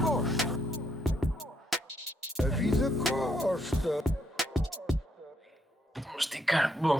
Costa. A vida Costa. Vamos esticar. Bom,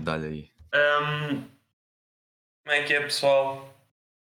Dá-lhe aí. hum, como é que é, pessoal?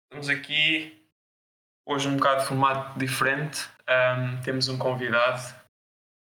Estamos aqui hoje um bocado de formato diferente. Hum, temos um convidado,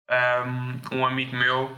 hum, um amigo meu,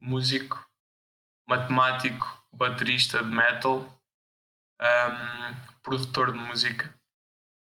músico, matemático, baterista de metal, produtor de música,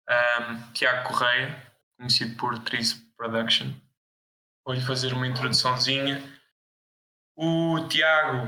hum, Tiago Correia, conhecido por Tris Production. Vou-lhe fazer uma introduçãozinha. O Tiago,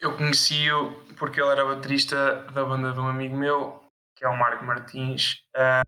eu conheci-o porque ele era baterista da banda de um amigo meu, que é o Marco Martins, ah,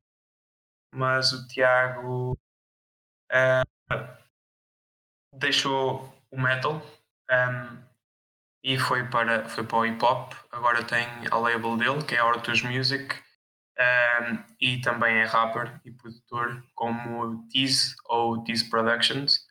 mas o Tiago ah, deixou o metal ah, e foi para, foi para o hip hop. Agora tem a label dele, que é Hortus Music, ah, e também é rapper e produtor, como Tease ou Tease Productions.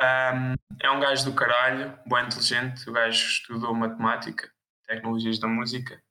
Um, é um gajo do caralho, bem inteligente. O gajo estudou matemática, tecnologias da música.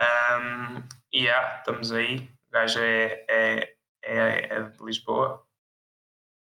Um, e yeah, estamos aí. O gajo é, é, é, é de Lisboa,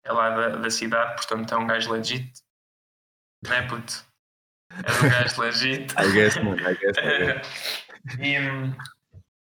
é lá da, da cidade, portanto é um gajo legit. Não é puto? É um gajo legit. I guess, man. I guess. I guess. e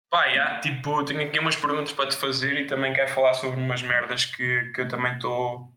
pá, yeah, tipo, tenho aqui umas perguntas para te fazer e também quero falar sobre umas merdas que, que eu também estou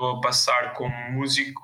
a passar como músico.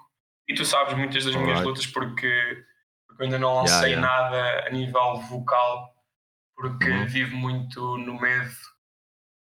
E tu sabes muitas das minhas lutas porque, porque eu ainda não lancei Yeah, yeah. nada a nível vocal, porque Uhum. vivo muito no medo,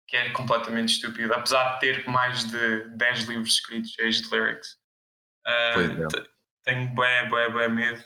que é completamente estúpido. Apesar de ter mais de 10 livros escritos cheios de lyrics. Te- tenho bué, bué, bué medo.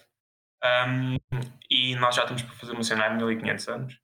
Um, e nós já estamos para fazer uma cena há 1500 anos.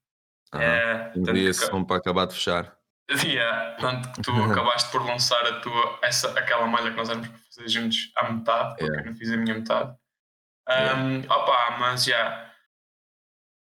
Aham. É, que- para acabar de fechar. Yeah, tanto que tu acabaste por lançar a tua, essa, aquela malha que nós éramos para fazer juntos à metade, porque Yeah. eu não fiz a minha metade. Yeah. Um, Opa, mas já.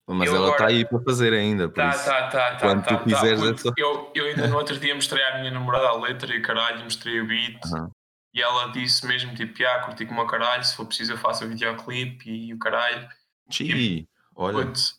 Mas Eu ela está agora- aí para fazer ainda, por Tá, isso. tá, tá, tá. quando tá, tu quiseres tá, é puto. só- eu, eu ainda no outro dia mostrei à minha namorada a letra e caralho, mostrei o beat. Aham. E ela disse mesmo, tipo, ah, curti como o caralho, se for preciso eu faço o videoclipe e o caralho. Chi, olha. Putz,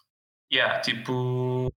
yeah, tipo,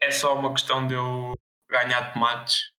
é só uma questão de eu ganhar tomates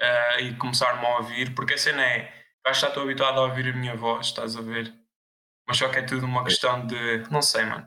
eh, e começar-me a ouvir, porque a cena é, eu acho que já estou habituado a ouvir a minha voz, estás a ver? Mas só que é tudo uma questão de, não sei, mano,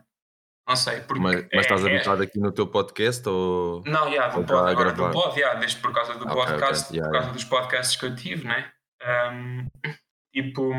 não sei, porque Mas, é- mas estás é- habituado aqui no teu podcast ou. Não, yeah, do pod, agora do pod, yeah, desde por causa do Ok, ok, podcast, yeah, por causa yeah. dos podcasts que eu tive, né? Um, tipo,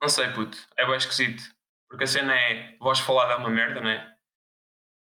não sei, puto, é bem esquisito. Porque a cena é, voz falada é uma merda, né?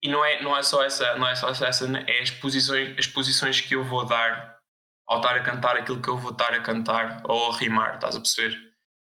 E não é, não é só essa, não é só essa, né? é as posições, as posições que eu vou dar ao estar a cantar aquilo que eu vou estar a cantar ou a rimar, estás a perceber?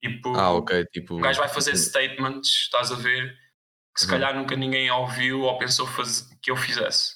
Tipo, Ah, ok. Tipo. o gajo vai fazer statements, estás a ver, que se Uhum. calhar nunca ninguém ouviu ou pensou que eu fizesse.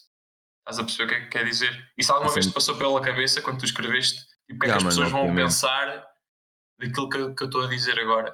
Estás a perceber o que é que quer dizer? E se alguma vez Assim- te passou pela cabeça quando tu escreveste, tipo, o que é que as pessoas vão obviamente. pensar daquilo que, que eu estou a dizer agora?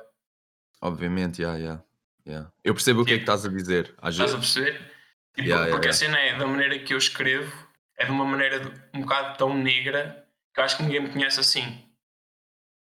Obviamente, yeah, yeah, yeah. Eu percebo o que é que Tipo, estás a dizer. Às Estás a vezes. perceber? Tipo, Yeah, yeah, porque a yeah. cena é da maneira que eu escrevo, é de uma maneira de- um bocado tão negra que eu acho que ninguém me conhece assim.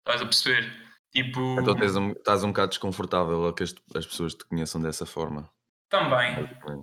Estás a perceber? Tipo, Então um- estás um bocado desconfortável a que as, as pessoas te conheçam dessa forma. também.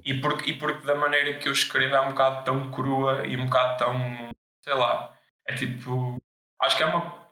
E porque, e porque da maneira que eu escrevo é um bocado tão crua e um bocado tão. sei lá. É tipo. Acho que é uma.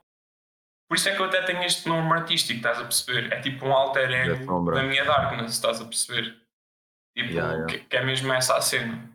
Por isso é que eu até tenho este nome artístico, estás a perceber? É tipo um alter ego da minha darkness, estás a perceber? Tipo, Yeah, yeah. Que, que é mesmo essa a cena.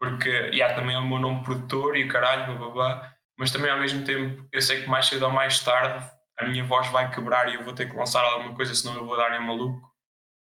Porque, yeah, também é o meu nome produtor e o caralho, blá blá blá. Mas também ao mesmo tempo, eu sei que mais cedo ou mais tarde a minha voz vai quebrar e eu vou ter que lançar alguma coisa, senão eu vou dar em maluco.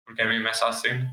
Porque é mesmo essa a cena.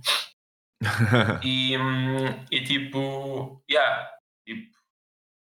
E, hum, e tipo, yeah, tipo,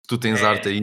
se tu tens É. arte aí,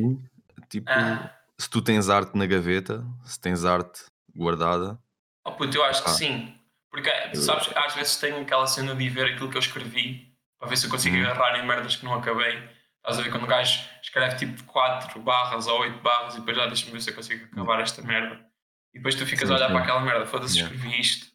tipo, ah, se tu tens arte na gaveta, se tens arte guardada, oh puto, eu acho que Ah. sim. Porque, sabes, às vezes tenho aquela cena de ver aquilo que eu escrevi para ver se eu consigo Uhum. agarrar em merdas que não acabei. Estás a ver quando o gajo escreve tipo 4 barras ou 8 barras e depois já deixa-me ver se eu consigo acabar esta merda. E depois tu ficas Sim, a olhar sim. para aquela merda, foda-se, Yeah. escrevi isto.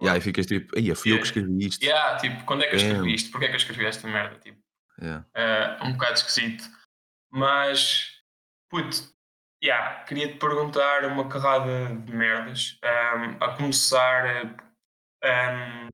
e aí ficas tipo, aí fui eu que Yeah. escrevi isto. Yeah, tipo, quando é que eu escrevi isto? Porquê é que eu escrevi esta merda? Tipo, Yeah. é um bocado esquisito. Mas, puto, yeah, queria-te perguntar uma carrada de merdas. Um, a começar, um,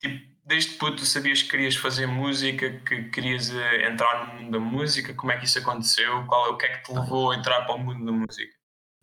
tipo, desde puto sabias que querias fazer música, que querias eh, entrar no mundo da música? Como é que isso aconteceu? Qual é o que é que te levou a entrar para o mundo da música?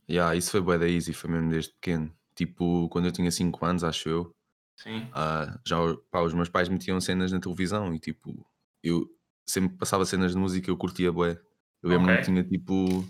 Yeah, isso foi bué da easy, foi mesmo desde pequeno. Tipo, quando eu tinha 5 anos, acho eu, Sim. ah, já pá, os meus pais metiam cenas na televisão e tipo, eu sempre passava cenas de música eu curtia bué. Eu lembro-me tinha tipo, não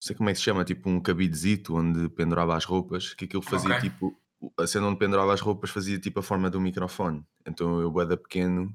sei como é que se chama, tipo um cabidezito onde pendurava as roupas, que aquilo fazia Ok. tipo, a cena onde pendurava as roupas fazia tipo a forma do microfone. Então eu, da pequeno,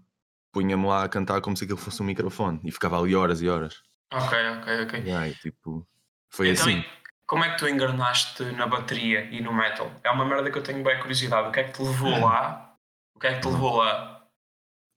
punha-me lá a cantar como se aquilo fosse um microfone e ficava ali horas e horas. Ok, ok, ok. E, tipo, foi Então, assim. como é que tu engarnaste na bateria e no metal? É uma merda que eu tenho bem curiosidade. O que é que te levou lá? O que é que te levou lá?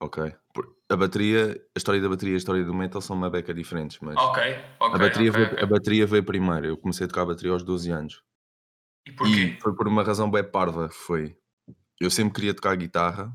Ok. A bateria, a história da bateria e a história do metal são uma beca diferentes, mas Ok, ok. a, bateria ok, veio, ok. a bateria veio primeiro. Eu comecei a tocar a bateria aos 12 anos. E porquê? E foi por uma razão bem parva. Foi. Eu sempre queria tocar guitarra,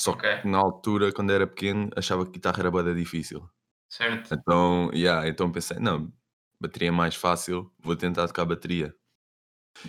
só Ok. que na altura, quando era pequeno, achava que guitarra era bada difícil. Certo. Então, yeah, então pensei, não, bateria é mais fácil, vou tentar tocar bateria.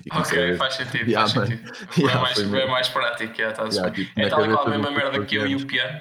E a Ok, faz sentido, Yeah, faz sentido. Yeah, mais, foi mesmo. mais prático, yeah, tá Yeah, tipo, É tal e qual a mesma merda 14 que eu e o piano.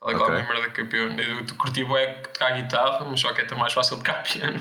Tal e qual a mesma merda que o piano. Eu curti bué tocar guitarra, mas só que é tão mais fácil tocar piano.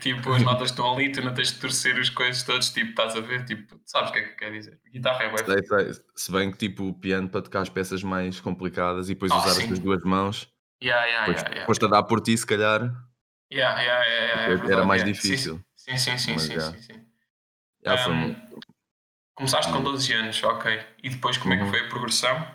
Tipo, as notas estão ali, tu não tens de torcer as coisas todas, tipo, estás a ver? Tipo, sabes o que é que quer dizer? Guitarra é Sei, sei. Se bem que tipo o piano para tocar as peças mais complicadas e depois Ah, usar sim. as tuas duas mãos, Yeah, yeah, depois yeah, yeah. foste a dar por ti, se calhar. Yeah, yeah, yeah, é Era verdade, mais yeah. Sim, difícil. Sim, sim, sim, Mas, sim, sim, sim. Um, muito- Começaste com Hum. 12 anos, ok. E depois como é que Uhum. foi a progressão?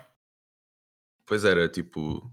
Pois era, tipo.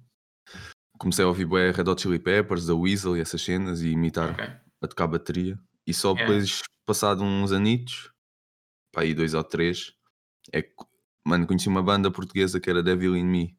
Comecei a ouvir bué Red Hot Chili Peppers, a Weasel e essas cenas e imitar Ok. A tocar bateria. E só depois, passado uns anitos, pá, aí dois ou três, é que, mano, conheci uma banda portuguesa que era Devil in Me.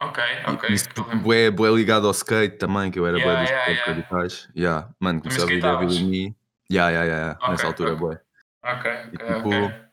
Ok, E ok. isso lembro. bué, bué ligado ao skate também, que eu era Yeah, bué dos yeah, yeah, radicais. Yeah. Mano, comecei a ouvir? Devil in Me. Yeah, yeah, yeah, yeah. Nessa Ok, altura, ok. bué. Ok, E, tipo, ok.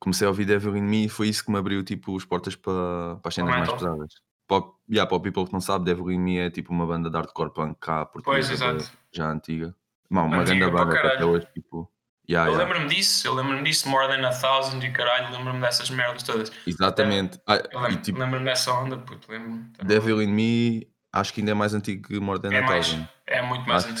comecei a ouvir Devil in Me e foi isso que me abriu tipo as portas para, para as cenas mais pesadas. Para, yeah, para o people que não sabe, Devil in Me é tipo uma banda de hardcore punk cá, Pois, exato. Já antiga. Uma, uma Antiga grande banda até hoje, tipo. Yeah, Eu yeah. lembro-me disso, eu lembro-me disso, More Than a Thousand e caralho, lembro-me dessas merdas todas. Exatamente. Ah, Eu e lembro- tipo, lembro-me dessa onda, puto, lembro-me. Devil in Me acho que ainda é mais antigo que More Than É a mais, Thousand. é muito mais Acho que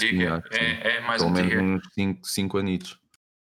sim, sim. é, é mais Pelo menos antiga. uns 5 cinco anitos.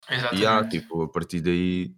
Exatamente. E há, tipo, a partir daí,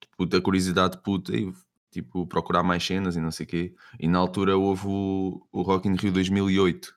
tipo, da curiosidade puta e tipo, procurar mais cenas e não sei o quê. E na altura houve o, o Rock in Rio 2008,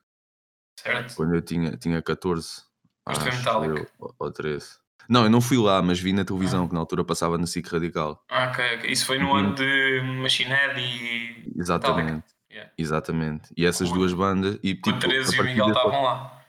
certo? quando eu tinha, tinha 14. Foste ver acho eu, ou- ou 13. Não, eu não fui lá, mas vi na televisão, que na altura passava na SIC Radical. Ah, ok, ok. Isso foi no Uhum. ano de Machine Head e. Exatamente. Yeah. Exatamente. E essas O- duas bandas. E, O tipo, 13 a e o Miguel estavam lá.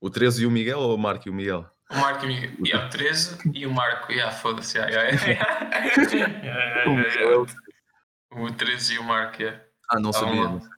O 13 e o Miguel ou o Marco e o Miguel? O Marco e o Miguel. Yeah, o 13 e o Marco. Yeah, foda-se. Yeah, yeah, O yeah, Miguel é yeah. o- O 13 e o Marco, yeah. Ah, não Estavam sabia. lá. Não sabia.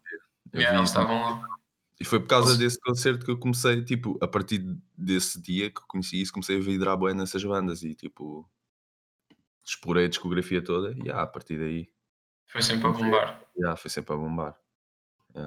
Eu Yeah, eles estavam lá. E foi por causa desse concerto que eu comecei, tipo, a partir desse dia que eu conheci isso, comecei a vidrar bem nessas bandas e, tipo, explorei a discografia toda e, ah, a partir daí, Foi sempre a bombar. já, foi sempre a bombar.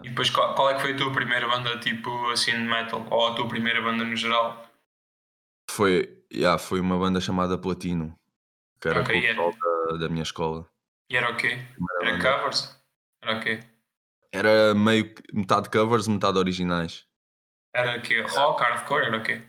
E depois, qual, qual é que foi a tua primeira banda, tipo, assim, de metal? Ou a tua primeira banda no geral? Foi, já, foi uma banda chamada Platino, que era Ok, com o yeah. da, da minha escola. E era o quê? Primeira Era banda. covers? Era o quê? Era meio que metade covers, metade originais. Era o quê? Rock, hardcore? Era o quê?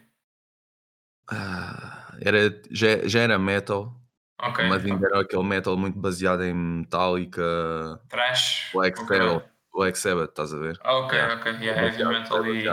Ah, era, já, já era metal, Ok. mas ainda era aquele metal muito baseado em Metallica, Trash? Black Ok. Sabbath, Black Sabbath, estás a ver? Ok, Yeah. ok. Yeah, heavy metal e.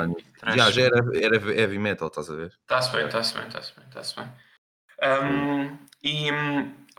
Já, já era, era heavy metal, estás a ver? Está-se bem, está-se bem, está-se bem, está-se bem. Um, e,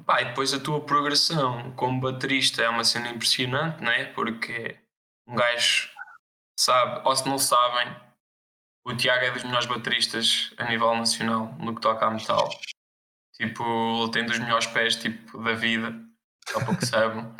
pá, e depois a tua progressão como baterista é uma cena impressionante, não é? Porque um gajo sabe, ou se não sabem, o Tiago é dos melhores bateristas a nível nacional no que toca a metal. Tipo, ele tem dos melhores pés tipo, da vida, só para que saibam.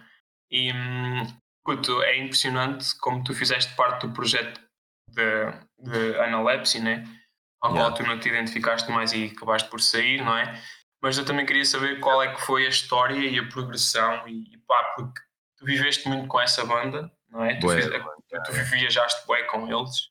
E hum, puto, é impressionante como tu fizeste parte do projeto de, de Analepsy, né? ao Yeah. qual tu não te identificaste mais e acabaste por sair, não é? Mas eu também queria saber qual é que foi a história e a progressão e, e pá, porque tu viveste muito com essa banda, não é? Tu, Bué, fiz- bué, tu, tu viajaste bué com eles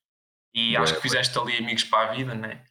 e Bué, acho que bué. fizeste ali amigos para a vida, não é?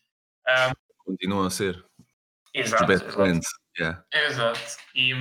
Continuam a ser. Os Exato, best exato. friends. Yeah. Exato. E,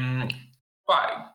Pá,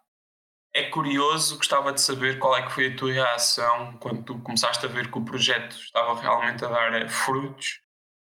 é curioso, gostava de saber qual é que foi a tua reação quando tu começaste a ver que o projeto estava realmente a dar eh, frutos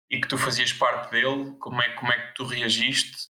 e que tu fazias parte dele, como é, como é que tu reagiste?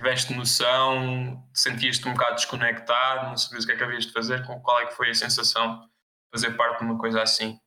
Tiveste noção? Sentias-te um bocado desconectado? Não sabias o que é que havias de fazer? Qual é que foi a sensação de fazer parte de uma coisa assim?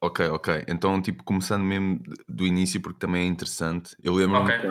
Ok, ok. Então, tipo, começando mesmo do início, porque também é interessante. Eu lembro-me Ok.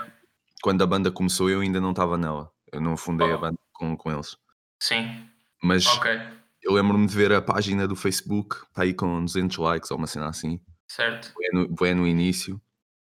quando- a banda começou, eu ainda não estava nela. Eu não fundei a Oh. banda com, com eles. Sim, Mas ok, eu lembro-me de ver a página do Facebook, está aí com 200 likes ou uma cena assim, certo. bué no, bué no início,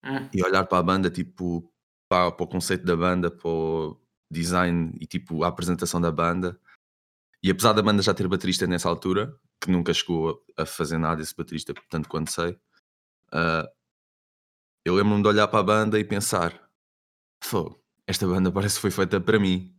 Hum, e olhar para a banda, tipo, para, para o conceito da banda, para o design e tipo a apresentação da banda. E apesar da banda já ter baterista nessa altura, que nunca chegou a fazer nada esse baterista, tanto quanto sei, ah, eu lembro-me de olhar para a banda e pensar: Fogo, esta banda parece que foi feita para mim.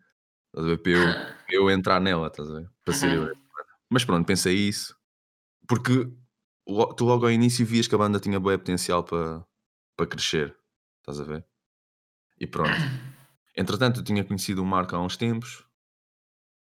Estás a ver? Para eu, entrar nela, estás a ver? Para ser eu. Mas pronto, pensei isso. Porque tu logo ao início vias que a banda tinha bom potencial para, para crescer. Estás a ver? E pronto. Entretanto, eu tinha conhecido o Marco há uns tempos.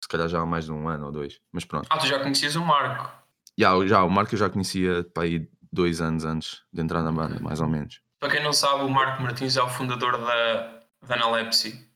Se calhar já há mais de um ano ou dois. Mas pronto. Ah, tu já conhecias o Marco? Já, já, o Marco eu já conhecia para aí dois anos antes de entrar na banda, mais ou menos. Para quem não sabe, o Marco Martins é o fundador da, da Analepsy,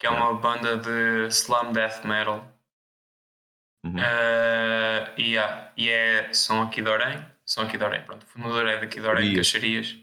que é uma banda de slam death metal. Uhum. Eh, e, yeah, é, são aqui de Orem, são aqui de Orem, pronto. O fundador é daqui de Orem, Caxias. Caxarias.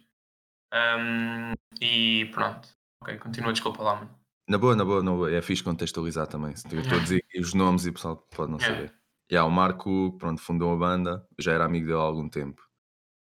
Um, e pronto. Ok, continua, desculpa lá, mano. Na boa, na boa, na boa. É fixe contextualizar também. Estou a dizer aqui os nomes e o pessoal pode não Yeah. saber. Yeah, o Marco, pronto, fundou a banda, já era amigo dele há algum tempo.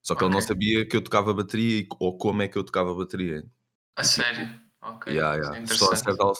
Só que ele não sabia que eu tocava bateria ou como é que eu tocava bateria. A sério? Ok, Yeah, é yeah. Só, a certa,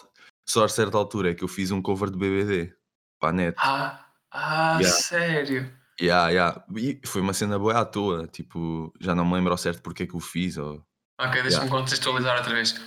só a certa altura é que eu fiz um cover de BBD para a net. Ah, ah Yeah. sério? Yeah, yeah. E foi uma cena boa à toa. Tipo, já não me lembro ao certo porque é que o fiz. Ou... Ok, deixa-me contextualizar outra vez.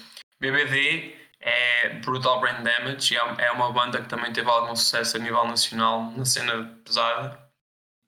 BBD é Brutal Brain Damage e é é uma banda que também teve algum sucesso a nível nacional na cena pesada,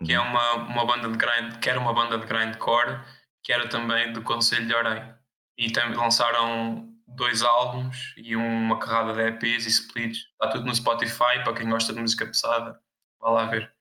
que é Uhum. uma, uma banda de grind, que era uma banda de grindcore, que era também do Conselho de Orem. E também lançaram dois álbuns e uma carrada de EPs e splits. Está tudo no Spotify, para quem gosta de música pesada. Vá lá ver.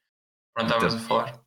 Pronto, estavas a Então, falar.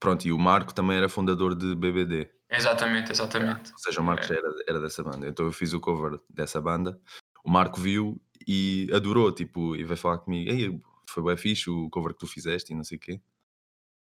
Pronto, e o Marco também era fundador de BBD. Exatamente, exatamente. Ou seja, o Marco É. era, era dessa banda. Então eu fiz o cover dessa banda. O Marco viu e adorou, tipo, e veio falar comigo. Ei, foi bem fixe o cover que tu fizeste e não sei o quê.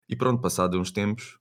E pronto, passado uns tempos,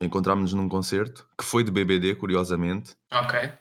encontrámos-nos num concerto, que foi de BBD, curiosamente, Ok.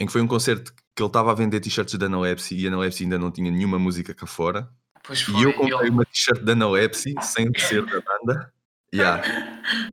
em que foi um concerto que ele estava a vender t-shirts da Analepsy e a Analepsy ainda não tinha nenhuma música cá fora. Pois foi. E eu comprei ele- uma t-shirt da Analepsy sem ser da banda. Yeah.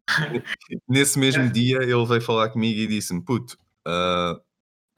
Nesse mesmo dia ele veio falar comigo e disse-me: Puto, ah,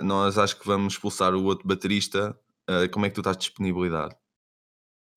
nós acho que vamos expulsar o outro baterista. ah, como é que tu estás de disponibilidade?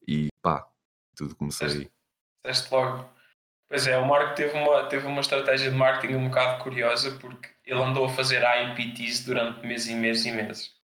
E pá, tudo começou aí. Disseste logo. Pois é, o Marco teve uma, teve uma estratégia de marketing um bocado curiosa porque ele andou a fazer IPTs durante meses e meses e meses.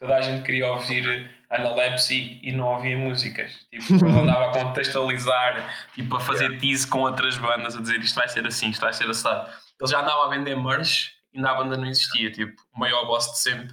Toda a gente queria ouvir Analepsy e não ouvia músicas. Tipo, ele andava a contextualizar, tipo, a fazer tease com outras bandas, a dizer isto vai ser assim, isto vai ser assado. Ele já andava a vender merch e na banda não existia, tipo, o maior boss de sempre.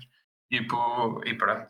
Tipo, e pronto.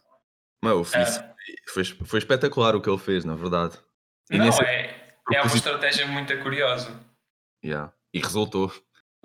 Mas eu fiz, É. foi, foi espetacular o que ele fez, na verdade. E Não, é, é uma estratégia muito curiosa. Yeah. E resultou.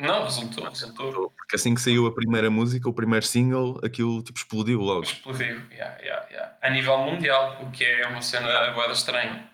Não, resultou, resultou. Porque assim que saiu a primeira música, o primeiro single, aquilo tipo explodiu logo. Explodiu, yeah, yeah, yeah. a nível mundial, o que é uma cena boeda estranha.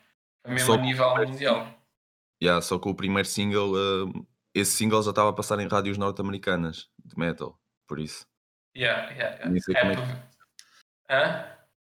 Mesmo Só a que- nível mundial. Yeah, só que o primeiro single, ah, esse single já estava a passar em rádios norte-americanas de metal, por isso. Yeah, yeah, yeah. Nem sei É como é por- Hã?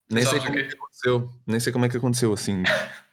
Nem sei Sabes como é que aconteceu. Nem sei como é que aconteceu assim.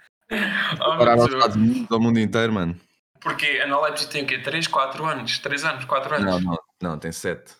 Oh, Parar aos. Estados Unidos, ao mundo inteiro, mano. Porque a Analepsy tem o quê? 3, 4 anos? 3 anos? 4 anos? Não, não, não, tem sete.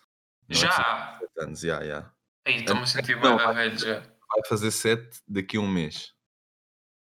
Não é Já? sete anos, já, já. Aí estou-me a sentir bem velho já. Vai fazer sete daqui a um mês.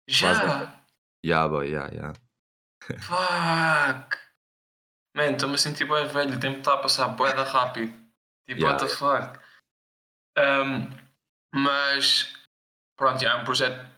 Já? Já, boy, já, já. Fuck! Man, estou-me a sentir bem velho, o tempo está a passar boeda rápido. Tipo, Yeah, what the fuck? Um, mas, pronto, já é um projeto,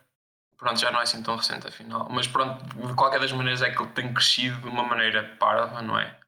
pronto, já não é assim tão recente afinal. Mas pronto, de qualquer das maneiras é que ele tem crescido de uma maneira parva, não é?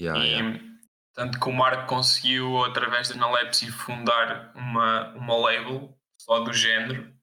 Já, e já. tanto que o Marco conseguiu, através da Analepsy, fundar uma, uma label só do género,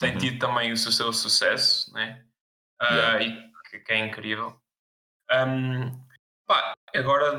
tem Uhum. tido também o seu, sucesso, né? Ah, Yeah. e que, que é incrível. Ahm, pá, agora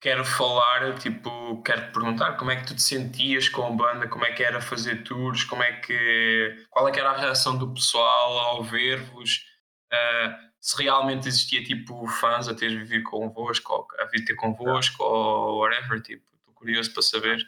quero falar, tipo, quero te perguntar como é que tu te sentias com a banda, como é que era fazer tours, como é que qual é que era a reação do pessoal ao ver-vos, ah, se realmente existia tipo fãs a ter vivido convosco, ou a vir ter convosco, ou whatever, tipo, estou curioso para saber.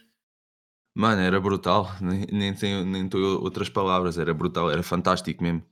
Mano, era brutal, nem, nem tenho nem tenho outras palavras, era brutal, era fantástico mesmo.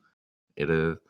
Era.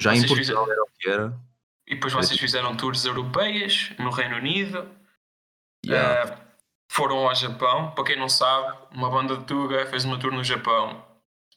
Já em Vocês Portugal fizeram- era o que era. E depois vocês fizeram tours europeias no Reino Unido, Yeah. Uh, foram ao Japão. Para quem não sabe, uma banda de Tuga fez uma tour no Japão.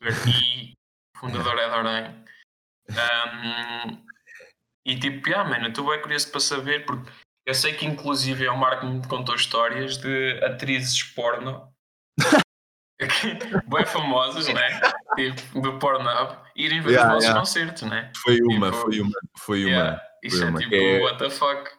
E o fundador é Doran. Um, e tipo, yeah, man, eu estou bem curioso para saber, porque eu sei que inclusive é o Marco me contou histórias de atrizes porno. bem famosas, né? Tipo, do Pornhub, irem ver Yeah, os vossos yeah. concertos, né? Foi uma, tipo, foi uma, foi uma. Yeah, Isso foi é tipo, É- what the fuck?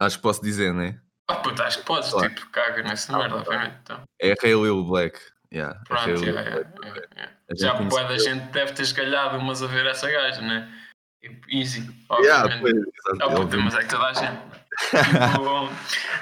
Acho que posso dizer, né? Ah, puta, acho que podes, Claro. tipo, caga nessa merda, obviamente. Então. É a Hayley Black. Yeah, é a Pronto, Hayley yeah, Black. yeah, yeah, yeah. A gente já boa da gente deve ter esgalhado umas a ver essa gaja, né? Tipo, easy, obviamente. exato, Ah, puta, mas é que toda a gente. Tipo,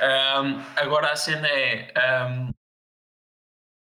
ahm, agora a cena é. Um,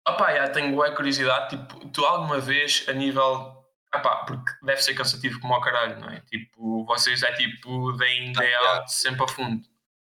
opá, já tenho boa curiosidade. Tipo, tu alguma vez a nível. Opá, porque deve ser cansativo como ao caralho, não é? Tipo, vocês é tipo day in, day out, sempre a fundo.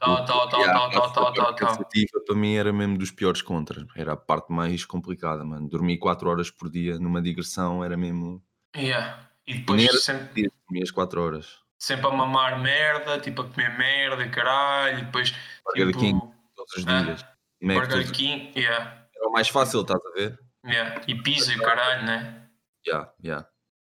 Tal, tal, tal, Yeah, tal, tal, tal, tal, cansativa para mim era mesmo dos piores contras. Era a parte mais complicada, mano. Dormir 4 horas por dia numa digressão era mesmo. Yeah. E depois era sempre. dormias 4 horas. sempre a mamar merda, tipo a comer merda e caralho, e depois Burger tipo King todos os Ah, dias. Mac Burger King, yeah, Era o mais fácil, estás a ver? yeah, e pizza e o caralho, né? Yeah, yeah.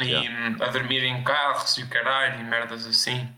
E hum, a dormir em carros e o caralho e merdas assim.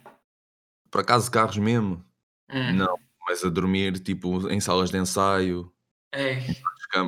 Por acaso, carros mesmo? Hum. Não, mas a dormir tipo em salas de ensaio, Ei,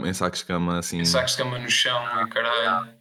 em sacos de cama assim. e sacos de cama no chão e caralho.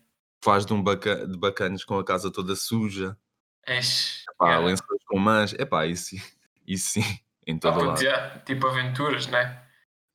Faz de um baca, de bacanas com a casa toda suja. Eis, Pá, yeah. lençóis com mãs. É pá, isso, isso sim, em todo lado. yeah, tipo aventuras, né?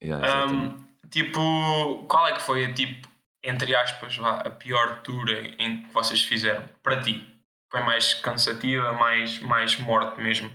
Yeah. Hum, tipo, qual é que foi a tipo, entre aspas, vá, a pior tour em que vocês fizeram para ti? Foi mais cansativa, mais, mais morte mesmo?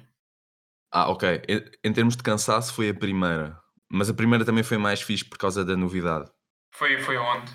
Ah, ok. Em, em termos de cansaço foi a primeira. Mas a primeira também foi mais fixe por causa da novidade. Foi, foi onde?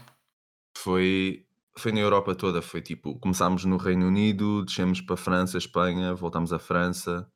Foi, foi na Europa toda. Foi tipo, começámos no Reino Unido, descemos para França, Espanha, voltámos à França.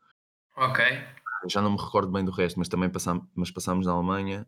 Ok, Já não me recordo bem do resto, mas também passámos, mas passámos na Alemanha.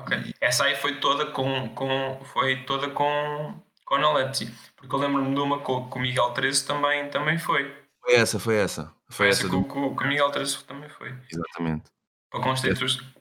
Ok. Essa aí foi toda com, com foi toda com, com a Letzi. Porque eu lembro-me de uma com, com o Miguel 13 também, também foi. Foi essa, foi essa. Foi Foi essa essa com, do... com, com o Miguel 13 também foi. Exatamente. Para,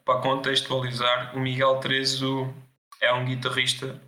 para contextualizar, o Miguel 13 o- é um guitarrista,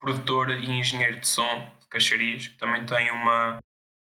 produtor e engenheiro de som de Caxarias, que também tem, uma,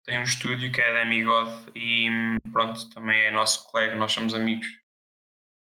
tem um estúdio que é da Amigod e pronto, também é nosso colega, nós somos amigos.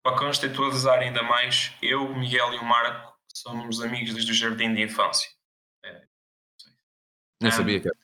Para contextualizar ainda mais, eu, o Miguel e o Marco somos amigos desde o jardim de infância. Nem Ah. sabia que era,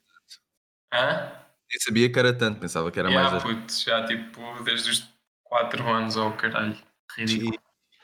Hã? nem sabia que era tanto, pensava que era Yeah, mais. puto, já tipo desde os 4 anos ou caralho. Ridículo.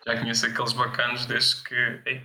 Já conheço aqueles bacanos desde que. ei,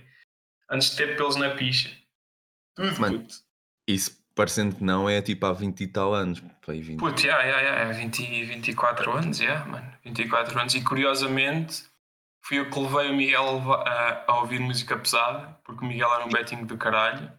antes de ter pelos na picha. Tudo, Mano. puto. Isso parecendo que não é tipo há 20 e tal anos. Pá, aí 20. Puto, já, já, já. É 20, 24 anos, já, mano. 24 anos. E curiosamente, fui eu que levei o Miguel a, a- ouvir música pesada, porque o Miguel era um betting do caralho.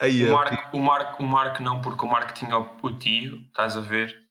Aí, O é, Marco, o, Marco, o Marco não, porque o Marco tinha o, o tio, estás a ver?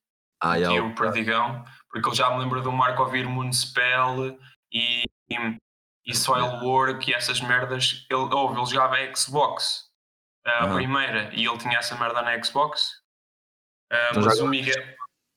ah, o tio o- Perdigão, porque ele já me lembra do Marco ouvir Moonspell e, e, e Soilwork e essas merdas. Ele, ouve, ele jogava Xbox, a Aham. primeira, e ele tinha essa merda na Xbox. Ah, Então mas já o Miguel.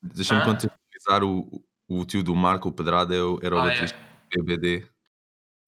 Deixa-me Hã? contextualizar o, o tio do Marco, o Pedrada, era o- era o Ah, é. baterista do BBD.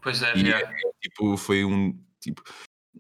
Pois é, E yeah. tipo, foi um, tipo,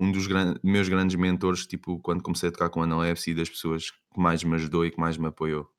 um dos gran- meus grandes mentores, tipo, quando comecei a tocar com a Analepsy, das pessoas que mais me ajudou e que mais me apoiou.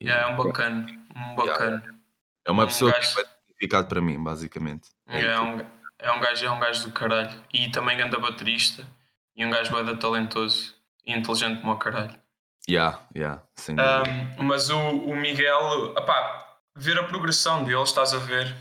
E, Yeah, é um bacana, um bacana. é uma um pessoa gajo- que tem significado para mim, basicamente. É É, um, é, um gajo, é um gajo do caralho. E também anda baterista. E um gajo bada talentoso e inteligente como o caralho. Yeah, yeah, dúvida. Um, mas o, o Miguel, opá, ver a progressão dele, estás a ver?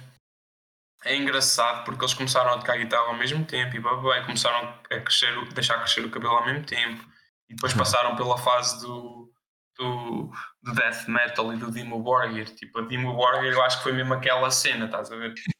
é engraçado porque eles começaram a tocar guitarra ao mesmo tempo e babá, começaram a crescer, deixar crescer o cabelo ao mesmo tempo e depois Uhum. passaram pela fase do, do, do death metal e do Dimmu Borgir. Tipo, a Dimmu Borgir eu acho que foi mesmo aquela cena, estás a ver? Tipo,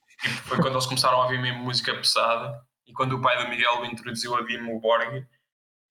foi quando eles começaram a ouvir mesmo música pesada e quando o pai do Miguel introduziu a Dimmu Borgir,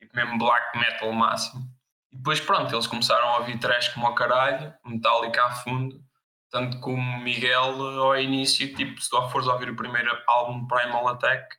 tipo mesmo black metal máximo. E depois pronto, eles começaram a ouvir trash como ao caralho, Metallica a fundo. Tanto como Miguel ao início, tipo, se tu fores ouvir o primeiro álbum Primal Attack,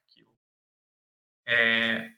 é,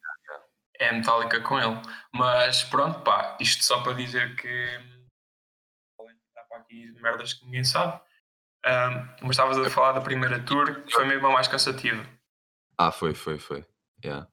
é Metallica com ele. Mas pronto, pá, isto só para dizer que está aqui merdas que ninguém sabe. Ahm, mas estavas a falar da primeira tour, que foi mesmo a mais cansativa. Ah, foi, foi, foi. Yeah.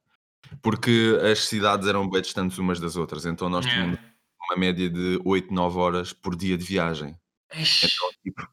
Porque as cidades eram bem distantes umas das outras, então nós Yeah. tínhamos uma média de 8, 9 horas por dia de viagem. Ixi, Então, tipo,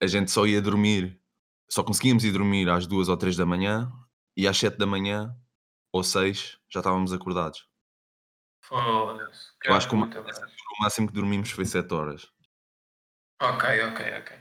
a gente só ia dormir, só conseguíamos ir dormir às 2 ou 3 da manhã e às 7 da manhã ou 6 já estávamos acordados. foda-se. Eu acho que velho. O máximo que dormimos foi 7 horas. Ok, ok, ok.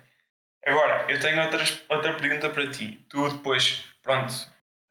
Agora, eu tenho outras, outra pergunta para ti. Tu depois, pronto,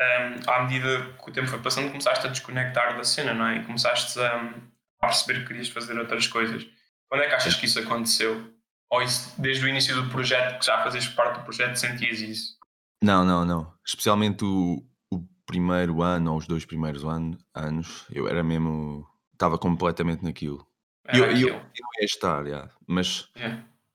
hum, à medida que o tempo foi passando, começaste a desconectar da cena, não é? E começaste a, a perceber que querias fazer outras coisas. Quando é que achas que isso aconteceu? Ou isso, desde o início do projeto, que já fazes parte do projeto, sentias isso? Não, não, não. Especialmente o, o primeiro ano ou os dois primeiros ano, anos, eu era mesmo. Estava completamente naquilo. Eu, eu, eu ia estar, já. mas Yeah.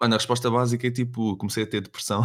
mano, a resposta básica é tipo: comecei a ter depressão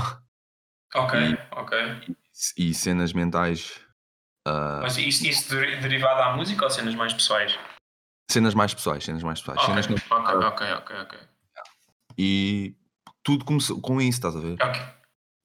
Ok, E- ok. E cenas mentais, ah, Mas isso, isso deri- derivado à música ou cenas mais pessoais? cenas mais pessoais, cenas mais pessoais. Ok, Cenas que- ok, ok, ok, ok. E tudo começou com isso, estás a ver? Ok,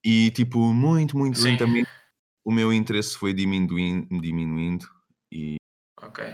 E tipo, muito, muito Sim. lentamente o meu interesse foi diminuindo, diminuindo e ok.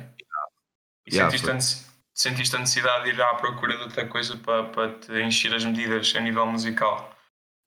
E Yeah, sentiste, foi. sentiste a necessidade de ir à procura de outra coisa para, para te encher as medidas a nível musical?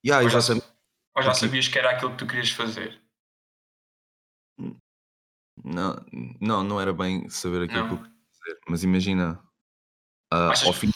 yeah, Ou já, exatamente. Ou já sabias que era aquilo que tu querias fazer? Não, não, não era bem saber aquilo que eu Não. queria dizer, mas imagina ah, Achas ao fim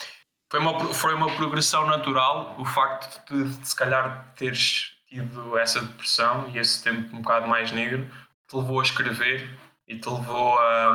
Foi uma, foi uma progressão natural o facto de, de se calhar teres tido essa depressão e esse tempo um bocado mais negro te levou a escrever e te levou a,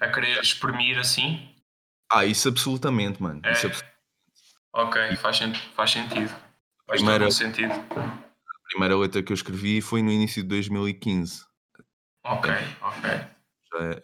a querer exprimir assim? Ah, isso absolutamente, mano. É. Isso abs- Ok, faz, faz sentido. Faz Primeira- todo sentido. A primeira letra que eu escrevi foi no início de 2015. Ok, ok. Já é-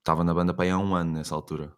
estava na banda para aí há um ano nessa altura.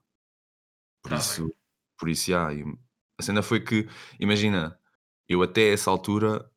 Por Tá isso, por isso, já, a cena foi que, imagina, eu até essa altura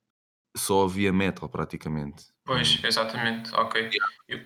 só ouvia metal praticamente. Pois, exatamente, ok. Eu-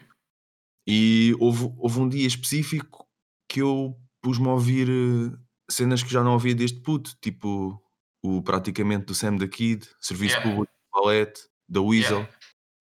E houve, houve um dia específico que eu pus-me a ouvir eh, cenas que já não ouvia desde puto, tipo o praticamente do Sam da Kid, Serviço Yeah. Público Valete, da Weasel.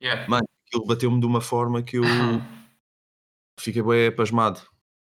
Yeah. Mano, aquilo bateu-me de uma forma que eu fiquei bem pasmado.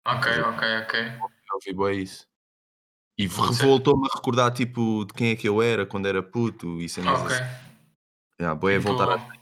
Ok, ok, ok. Já ouvi bem isso. E voltou-me a recordar tipo de quem é que eu era quando era puto e cenas Ok. assim. Yeah, bué a voltar a...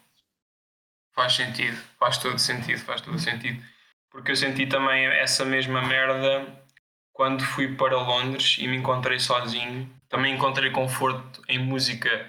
Faz sentido, faz todo sentido, faz todo sentido. Porque eu senti também essa mesma merda quando fui para Londres e me encontrei sozinho. Também encontrei conforto em música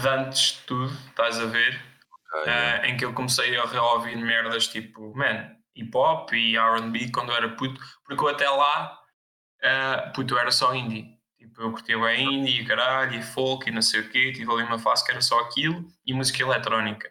de antes de tudo, estás a ver? Ok, yeah. Eh, em que eu comecei a reouvir merdas tipo, man, hip hop e RB quando eu era puto, porque eu até lá, eh, puto, eu era só indie. Tipo, eu curtia bem indie, e caralho, e folk e não sei o quê. Tive ali uma fase que era só aquilo e música eletrónica.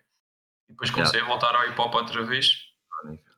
E depois comecei a voltar ao hip hop outra vez.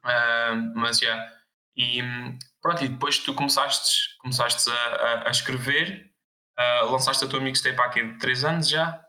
Ah, mas já. E hum, pronto, e depois tu começaste, começaste a, a- a escrever, ah, lançaste a tua mixtape há aqui de 3 anos já?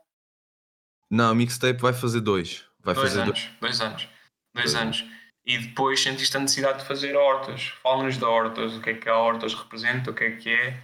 Não, a mixtape vai fazer dois. Vai dois fazer anos, dois anos. Dois Dois anos. E depois sentiste a necessidade de fazer hortas. Fala-nos da hortas, o que é que a hortas representa, o que é que é.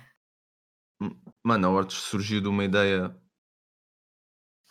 Mano, a Hortus surgiu de uma ideia.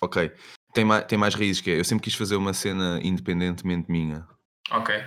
Ok, tem mais, tem mais raízes que é. Eu sempre quis fazer uma cena independentemente minha. Ok.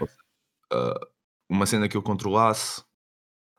Uma cena que eu controlasse,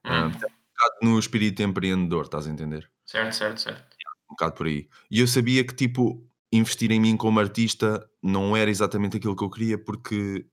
ah, Hum, um bocado no espírito empreendedor, estás a entender? certo, certo, certo. Um bocado por aí. E eu sabia que, tipo, investir em mim como artista não era exatamente aquilo que eu queria, porque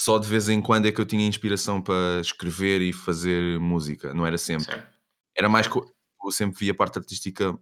só de vez em quando é que eu tinha inspiração para escrever e fazer música, não era sempre. certo. Era mais. Eu sempre via a parte artística,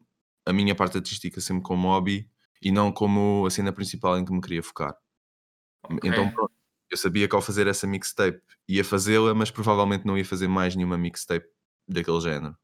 a minha parte artística sempre como hobby e não como a cena principal em que me queria focar. Ok. Então pronto, eu sabia que ao fazer essa mixtape ia fazê-la, mas provavelmente não ia fazer mais nenhuma mixtape daquele género.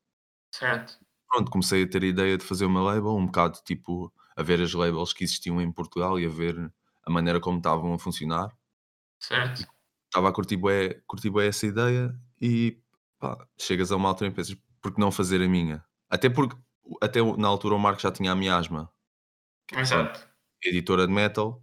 Certo. Pronto, comecei a ter a ideia de fazer uma label, um bocado tipo a ver as labels que existiam em Portugal e a ver a maneira como estavam a funcionar. Certo. Estava a curtir bué, curtir essa ideia e pá, chegas a uma altura e pensas, por que não fazer a minha? Até porque até na altura o Marco já tinha a miasma, Exato. editora de metal,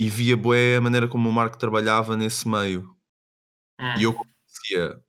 e via bué a maneira como o Marco trabalhava nesse meio. Hum. E eu conhecia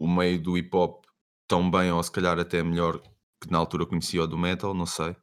o meio do hip hop tão bem, ou se calhar até melhor que na altura conhecia o do metal, não sei.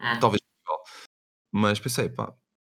Hum. Talvez. Mas pensei, pá,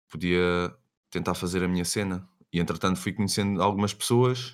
podia tentar fazer a minha cena. E entretanto fui conhecendo algumas pessoas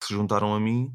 que se juntaram a mim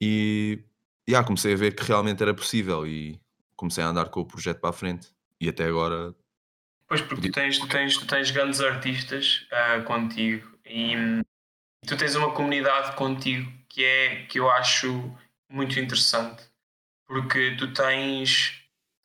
e yeah, comecei a ver que realmente era possível e comecei a andar com o projeto para a frente. E até agora, Pois, porque tu tens, tu tens, tu tens grandes artistas ah, contigo e hum, tu tens uma comunidade contigo que é que eu acho muito interessante porque tu tens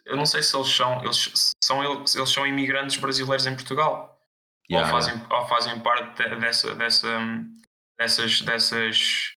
eu não sei se eles são eles são eles, são imigrantes brasileiros em Portugal yeah, ou, fazem, ou fazem parte de- dessa, dessa, hum, dessas, dessas,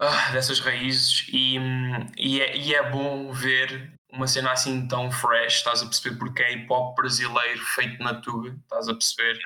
ah, dessas raízes e, hum, e, é, e é bom ver uma cena assim tão fresh, estás a perceber porque é hip hop brasileiro feito na Tuga, estás a perceber?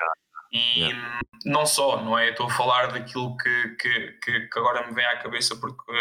E Yeah. hum, não só, não é? Estou a falar daquilo que, que, que, que agora me vem à cabeça porque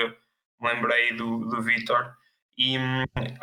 me lembrei do, do Vitor. E,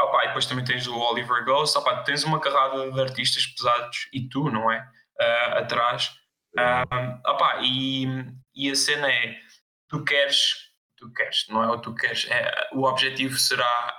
opá, e depois também tens o Oliver Ghost, opá, tens uma carrada de artistas pesados e tu, não é? Ah, atrás. yeah. Ah, opá, e, e a cena é: tu queres, tu queres, não é o tu queres, é, o objetivo será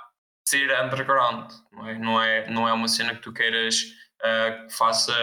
ser underground, não é? Não é, não é uma cena que tu queiras ah, que faça,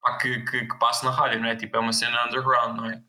pá, que, que, que passe na rádio, não é? Tipo, é uma cena underground, não é?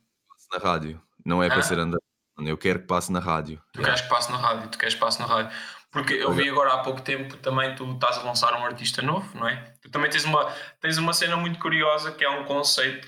na rádio. Não é para Ah. ser andando. Eu quero que passe na rádio. Tu Yeah. queres que passe na rádio, tu queres que passe na rádio. Porque eu vi agora há pouco tempo também tu estás a lançar um artista novo, não é? Tu também tens uma, tens uma cena muito curiosa que é um conceito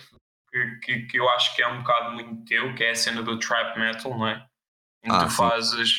que, que, que eu acho que é um bocado muito teu, que é a cena do trap metal, não é? Em que Ah, tu sim. fazes,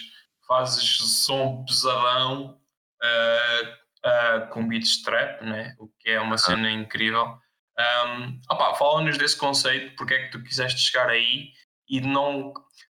fazes som pesadão ah, ah, com beats trap, né? o que é uma cena incrível. Um, opá, Fala-nos desse conceito, porque é que tu quiseste chegar aí e não.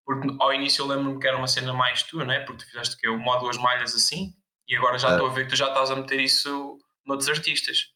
Porque ao início eu lembro-me que era uma cena mais tua, né? porque tu fizeste que eu ou duas malhas assim e agora já Ah. estou a ver que tu já estás a meter isso noutros artistas.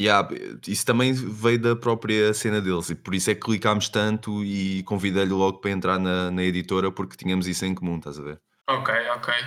Yeah, isso também veio da própria cena deles e por isso é que clicámos tanto e convidei-lhe logo para entrar na, na editora porque tínhamos isso em comum, estás a ver? Ok, ok. A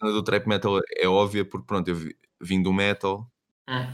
cena do trap metal é óbvia porque pronto, eu vi- vim do metal, Hum,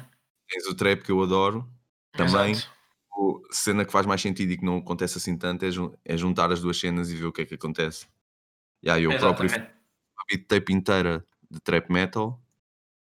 tens o trap que eu adoro, Também. exato. O- cena que faz mais sentido e que não acontece assim tanto é, jun- é juntar as duas cenas e ver o que é que acontece. Yeah, eu próprio Exatamente. beat tape inteira de trap metal,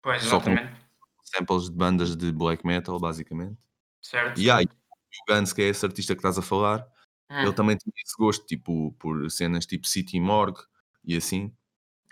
Pois, só com- exatamente. samples de bandas de black metal, basicamente. Certo. E aí, o Guns, que é esse artista que estás a falar, Hum, ele também tinha esse gosto, tipo, por cenas tipo City Morgue e assim.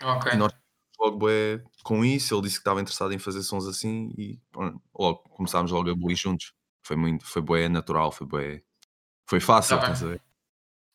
ok. E nós logo bué com isso, ele disse que estava interessado em fazer sons assim e pronto, logo começámos logo a bulir juntos. Foi muito, foi bué natural, foi bué. Foi fácil, Tá estás a ver?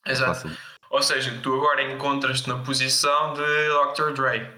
Exato. Fácil. Ou seja, tu agora encontras-te na posição de Dr. Dre.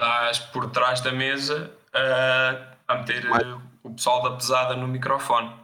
Estás por trás da mesa a, a meter Mais- o pessoal da pesada no microfone.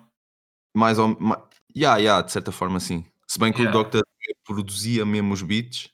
Mais ou menos. Yeah, yeah, de certa forma sim. Se bem que Yeah. o Dr. produzia mesmo os beats,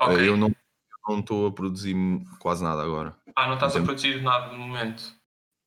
eh, eu não eu não estou a produzir quase nada agora. Ah, não estás a Exemplo. produzir nada no momento.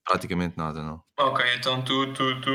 Praticamente nada, não. Ok, então tu, tu, tu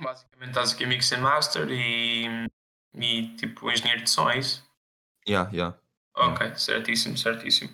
basicamente estás aqui mix and master e, e tipo engenheiro de som, é isso? Yeah, yeah. Ok, certíssimo, certíssimo.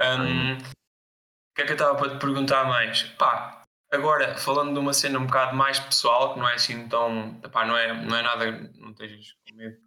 Hum, O que é que eu estava para te perguntar mais? Pá, agora falando de uma cena um bocado mais pessoal, que não é assim tão. Pá, não é, não é nada. Não estejas com medo. Hum,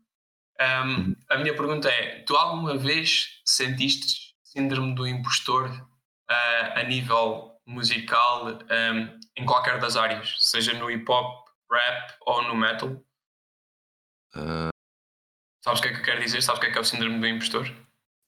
Uhum. a minha pergunta é: tu alguma vez sentiste síndrome do impostor ah, a nível musical hum, em qualquer das áreas, seja no hip hop, rap ou no metal? Eh, Sabes o que é que eu quero dizer? Sabes o que é que é o síndrome do impostor?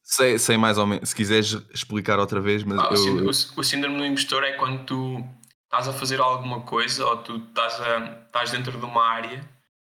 sei, sei mais ou menos. Se quiseres explicar outra vez, mas Ah, eu, o- o síndrome do impostor é quando tu estás a fazer alguma coisa ou tu estás, a, estás dentro de uma área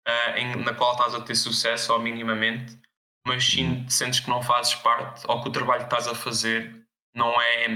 ah, em- na qual estás a ter sucesso ou minimamente, mas sim sentes que não fazes parte ou que o trabalho que estás a fazer não é,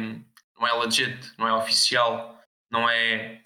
não é legit, não é oficial, não é.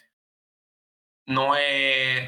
Não é.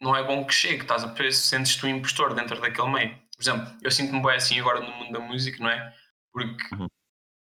Não é bom que chegue, estás a perceber? Sentes-te um impostor dentro daquele meio. Por exemplo, eu sinto-me bem assim agora no mundo da música, não é? Porque, Uhum.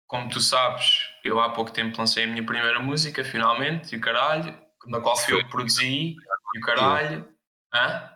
como tu sabes, eu há pouco tempo lancei a minha primeira música, finalmente, e o caralho, na qual fui eu produzi, e o caralho. Hã?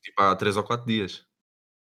Tipo, há 3 ou 4 dias.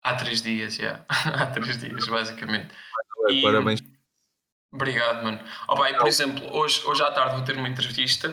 Há três dias, já. há três dias, basicamente. E- Parabéns. Obrigado, mano. Oh, pai, por exemplo, hoje, hoje à tarde vou ter uma entrevista,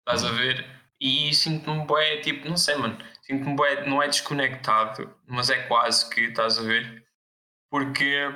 estás a Uhum. ver? E sinto-me bué, tipo, não sei, mano. Sinto-me bué, não é desconectado, mas é quase que, estás a ver? Porque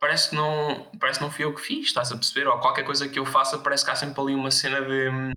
parece que não, parece que não fui eu que fiz, estás a perceber? Ou qualquer coisa que eu faça, parece que há sempre ali uma cena de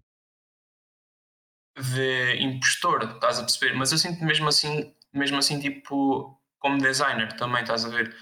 de impostor, estás a perceber? Mas eu sinto mesmo assim, mesmo assim, tipo, como designer também, estás a ver?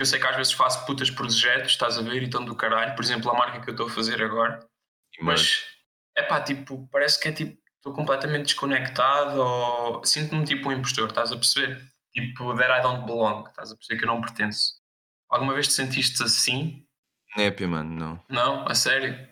Que eu sei que às vezes faço putas projetos, estás a ver, e estão do caralho, por exemplo, a marca que eu estou a fazer agora, Mas, é pá, tipo, parece que é tipo, estou completamente desconectado ou sinto-me tipo um impostor, estás a perceber? Tipo, that I don't belong, estás a perceber que eu não pertenço. Alguma vez te sentiste assim? népia, mano, não. Não? A sério?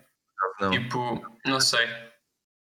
Não. Tipo, não sei.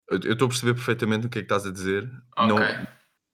Eu estou a perceber perfeitamente o que é que estás a dizer. Ok. Não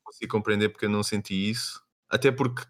consigo compreender porque eu não senti isso. Até porque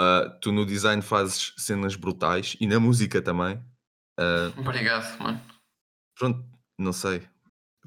ah, tu no design fazes cenas brutais e na música também. Ah, Obrigado, mano. pronto, não sei.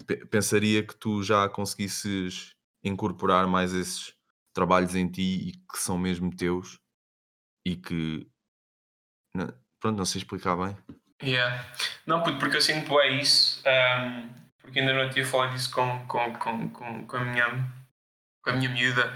Pe- Pensaria que tu já conseguisses incorporar mais esses trabalhos em ti e que são mesmo teus e que. não- pronto, não sei explicar bem. Yeah. Não, puto, porque eu sinto é isso, ahm, porque ainda não tinha falado disso com, com, com, com, com, a minha, com a minha miúda,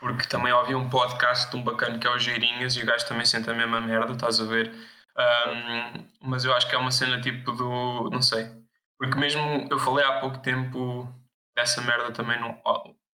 porque também ouvi um podcast de um bacana que é o Geirinhas e o gajo também sente a mesma merda, estás a ver? Ahm, mas eu acho que é uma cena tipo do. não sei. Porque mesmo eu falei há pouco tempo dessa merda também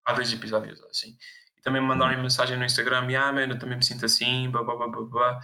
há dois episódios assim. E também me mandaram mensagem no Instagram, ah, man, eu também me sinto assim, blá blá blá blá blá.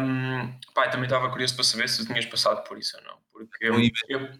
Um, pá, também estava curioso para saber se tinhas passado por isso ou não. Porque eu, Não, e- eu-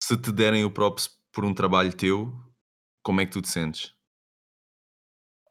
Se te derem o props por um trabalho teu, como é que tu te sentes?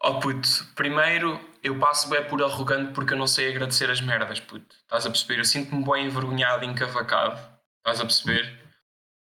Oh puto, primeiro eu passo bem por arrogante porque eu não sei agradecer as merdas, puto. Estás a perceber? Eu sinto-me bem envergonhado encavacado. Estás a perceber?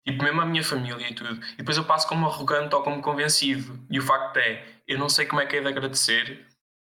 Tipo, mesmo a minha família e tudo. E depois eu passo como arrogante ou como convencido. E o facto é, eu não sei como é que é de agradecer.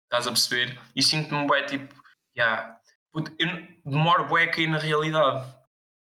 Estás a perceber? E sinto-me bem tipo, yeah, puto, eu demoro bem a na realidade.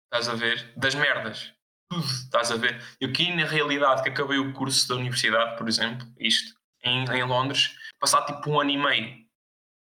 Estás a ver? Das merdas. Tudo, estás a ver? Eu caí na realidade que acabei o curso da universidade, por exemplo, isto, em, em Londres, passar tipo um ano e meio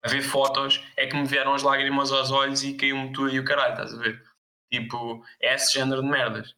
a ver fotos, é que me vieram as lágrimas aos olhos e caiu-me tudo e o caralho, estás a ver? Tipo, é esse género de merdas.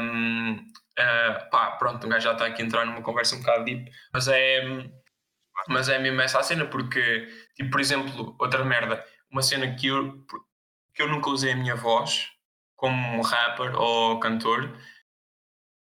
Um, ah, pá, pronto, um gajo já está aqui a entrar numa conversa um bocado deep, mas é, mas é mesmo essa a cena, porque, tipo, por exemplo, outra merda, uma cena que eu, que eu nunca usei a minha voz como rapper ou cantor,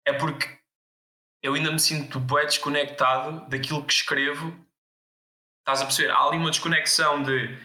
é porque eu ainda me sinto bem desconectado daquilo que escrevo. Estás a perceber? Há ali uma desconexão de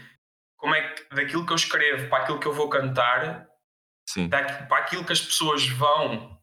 como é que, daquilo que eu escrevo para aquilo que eu vou cantar, Sim. para aquilo que as pessoas vão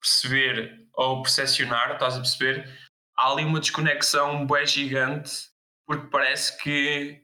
perceber ou percepcionar, estás a perceber? Há ali uma desconexão bué gigante porque parece que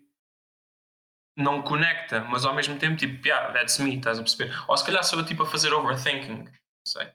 não conecta, mas ao mesmo tempo, tipo, yeah, that's me, estás a perceber? Ou se calhar sou eu tipo a fazer overthinking, não sei.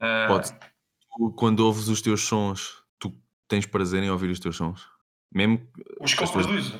Ah, Pode. Tu, quando ouves os teus sons, tu tens prazer em ouvir os teus sons? Mesmo os que eu produzo.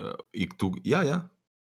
uh, e que tu. Yeah, yeah.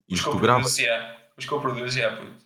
E Os que que eu tu gravas. produzo, yeah. Os que eu produzo, yeah, puto.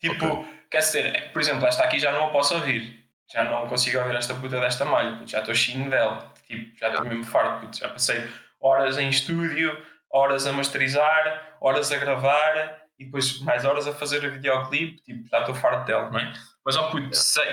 Tipo, quer dizer, por exemplo, esta aqui já não a posso ouvir. Já não consigo ouvir esta puta desta malha. puto. Já estou chinho dela. Tipo, já estou mesmo farto. puto. Já passei horas em estúdio, horas a masterizar, horas a gravar e depois mais horas a fazer o videoclipe. Tipo, já estou farto dela, não é? Mas, ó puto, sei,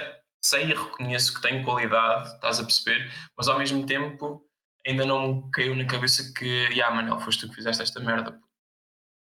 sei e reconheço que tenho qualidade, estás a perceber? Mas ao mesmo tempo ainda não me caiu na cabeça que, yeah, Manel, foste tu que fizeste esta merda.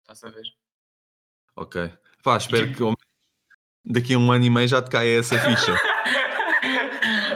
Estás a ver? Ok. Pá, espero tipo- que daqui a um ano e meio já te caia essa ficha.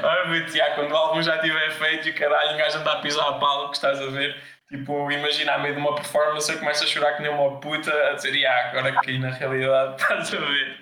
ah, quando o álbum já estiver feito e caralho, um gajo anda a pisar a palco, estás a ver? Tipo, imagina a meio de uma performance eu começo a chorar que nem uma puta, a dizer, yeah, agora caí na realidade, estás a ver?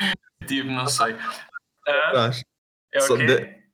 Tipo, não sei. Ah. É Só o quê? de-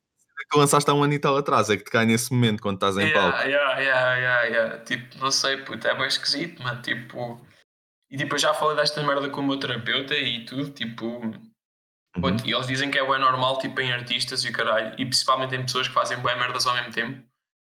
que lançaste há um ano e tal atrás, é que te cai nesse momento quando estás em palco. Yeah, yeah, yeah, yeah, yeah. Tipo, não sei, puto, é bem esquisito, mano. Tipo, E tipo, eu já falei desta merda com o meu terapeuta e tudo, tipo. Uhum. E eles dizem que é bem normal, tipo, em artistas e o caralho, e principalmente em pessoas que fazem bem merdas ao mesmo tempo,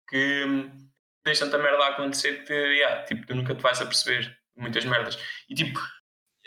que hum, tens tanta merda a acontecer que, yeah, tipo, tu nunca te vais a perceber muitas merdas. E tipo,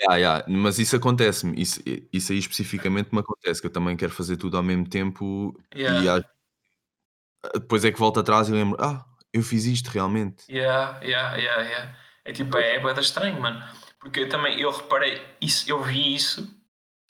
Yeah, yeah, Mas isso acontece-me, isso, isso aí especificamente me acontece, que eu também quero fazer tudo ao mesmo tempo e Yeah. às- depois é que volto atrás e lembro, ah, eu fiz isto realmente. yeah, yeah, yeah, yeah. É tipo, é, é bué estranho, mano. Porque eu também, eu reparei, isso, eu vi isso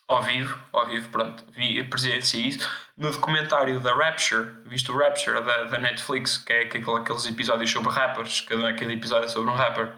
ao vivo, ao vivo, pronto, vi, presenciei isso no documentário da Rapture, visto o Rapture da, da Netflix, que é aquele- aqueles episódios sobre rappers, cada aquele episódio é sobre um rapper.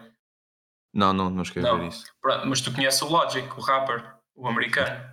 Não, não, não esqueci Não. isso. Pronto, mas tu conheces o Logic, o rapper, o americano.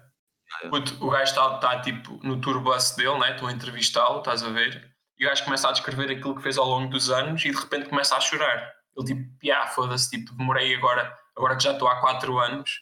Puto, o gajo está tá, tipo no tour bus dele, né? Estou a entrevistá-lo, estás a ver? E o gajo começa a descrever aquilo que fez ao longo dos anos e de repente começa a chorar. Ele tipo, yeah, foda-se, tipo, demorei agora, agora que já estou há 4 anos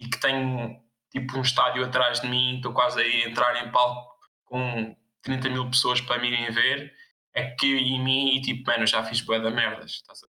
e que tenho tipo um estádio atrás de mim, estou quase a entrar em palco com 30 mil pessoas para me irem ver, é que eu em mim e tipo, mano, já fiz bué da merdas, estás a?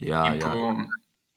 Yeah, tipo, yeah.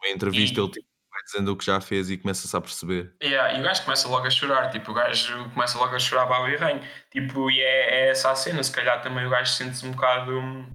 Na entrevista e- ele tipo, vai dizendo o que já fez e começa-se a perceber. Yeah, e o gajo começa logo a chorar, tipo, o gajo começa logo a chorar baba e ranho. Tipo, e é, é essa a cena, se calhar também o gajo sente-se um bocado hum,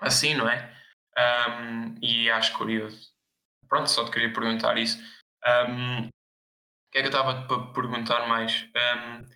assim, não é? Um, e acho curioso. Pronto, só te queria perguntar isso. Um, o que é que eu estava para perguntar mais? Um,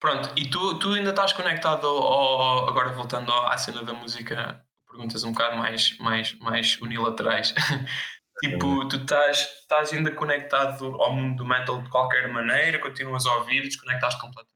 pronto, e tu, tu ainda estás conectado ao, ao- agora voltando à cena da música, perguntas um bocado mais, mais, mais unilaterais. Tipo, tu estás, estás ainda conectado ao mundo do metal de qualquer maneira, continuas a ouvir, desconectaste completamente.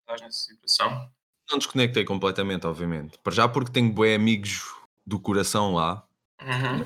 Estás nessa situação. Não desconectei completamente, obviamente. Para já porque tenho bué amigos do coração lá Uhum.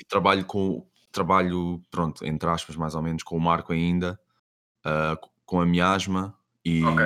e trabalho com trabalho, pronto, entre aspas, mais ou menos, com o Marco ainda, ah, com a miasma e Ok.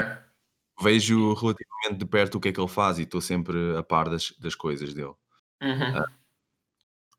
vejo relativamente de perto o que é que ele faz e estou sempre a par das, das coisas dele. Uhum.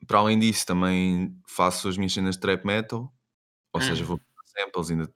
Para além disso, também faço as minhas cenas de trap metal, ou seja, Hum. vou para samples ainda.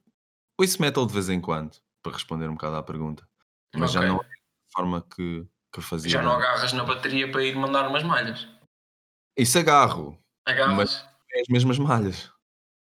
Ouço metal de vez em quando, para responder um bocado à pergunta, mas já Ok. não é da forma que, que fazia. Já não agarras na bateria para ir mandar umas malhas. Isso agarro, Agarras? é as mesmas malhas.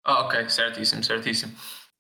Ah, ok, certíssimo, certíssimo.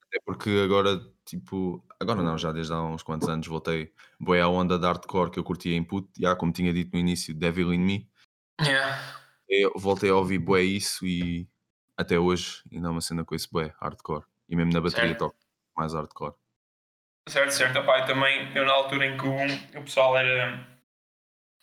Até porque agora, tipo, agora não, já desde há uns quantos anos voltei boé à onda de hardcore que eu curtia input, já como tinha dito no início, Devil in Me. Yeah. Eu voltei a ouvir bué isso e até hoje ainda é uma cena com esse bué, hardcore. E mesmo na bateria toco mais hardcore. Certo, certo. Pá, e também, eu na altura em que o, o pessoal era.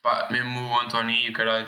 Pá, mesmo o Antoni e o caralho.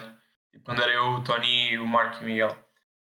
Quando era eu, o Tony, o Marco e o Miguel.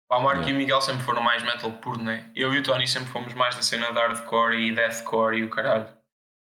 Pá, o Marco Yeah. e o Miguel sempre foram mais metal puro, né? Eu e o Tony sempre fomos mais da cena de hardcore e deathcore e o caralho.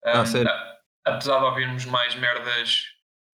Ah, Um, sério? a- apesar de ouvirmos mais merdas.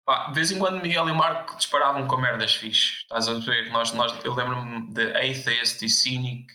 Pá, de vez em quando Miguel e o Marco disparavam com merdas fixe. Estás a ver? Nós, nós, eu lembro-me de Atheist e Cynic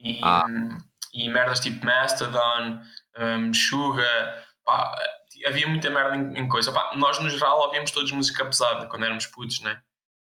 e, Ah. e merdas tipo Mastodon, um, Suga. Pá, havia muita merda em, em coisa. Pá, nós, no geral, ouvíamos todos música pesada quando éramos putos, né?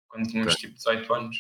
Quando tínhamos tipo 18 anos.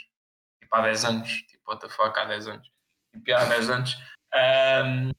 Tipo há 10 anos. Tipo, what the fuck, há 10 anos. Tipo, há 10 anos. Um,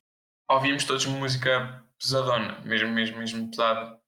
ouvíamos todos música pesadona, mesmo, mesmo, mesmo pesada.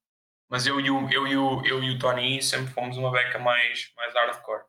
Mas eu e o, eu e o, eu e o Tony sempre fomos uma beca mais, mais hardcore.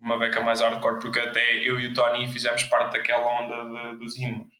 Uma beca mais hardcore, porque até eu e o Tony fizemos parte daquela onda de, dos himnos.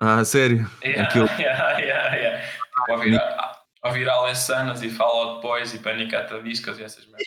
Ah, sério? Yeah, Aquilo- yeah, yeah, yeah. Tipo, ouvir, a- ouvir Alessanas e Fall Out Boys e Panic at the Discos e essas merdas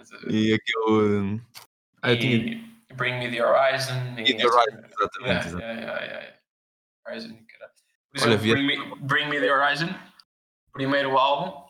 assim. A ver? E aquele. Ah, tinha. Bring Me the Horizon. e the Horizon, exatamente, Yeah, exatamente. yeah, yeah, yeah. Horizon. Por Olha, exemplo, Bring, Me, Bring Me the Horizon, primeiro álbum,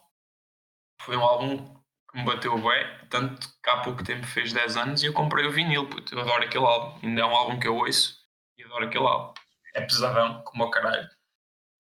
foi um álbum que me bateu bem, tanto que há pouco tempo fez 10 anos e eu comprei o vinil, puto, eu adoro aquele álbum, ainda é um álbum que eu ouço e adoro aquele álbum. É pesadão, como o caralho,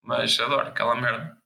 mas adoro aquela merda.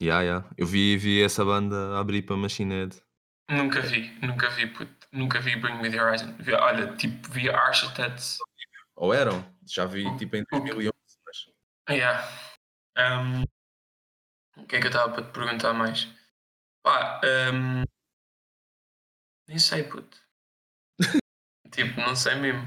Yeah, yeah. Eu vi, vi essa banda abrir para Machine Head. Nunca vi, nunca vi, puto, nunca vi Bring Me the Horizon. Vi- olha, tipo, vi Architects, Ou eram? Já vi tipo em 2011. Mas... Yeah. Um, o que é que eu estava para te perguntar mais? Pá, um, nem sei, puto. tipo, não sei mesmo.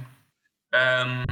Um,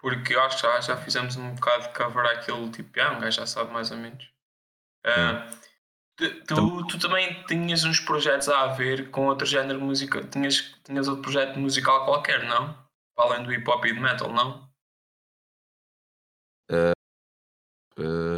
porque eu acho que já, já fizemos um bocado de cover aquele tipo, ah, um gajo já sabe mais ou menos. Uh, Tu, tu, tu também tinhas uns projetos a ver com outro género musical. Tinhas, tinhas outro projeto musical qualquer, não? Além do hip hop e do metal, não? Uh,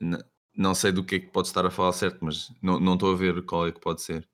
n- não sei do que é que pode estar a falar certo, mas não não estou a ver qual é que pode ser.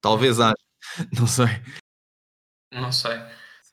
Talvez haja, não sei. Não sei.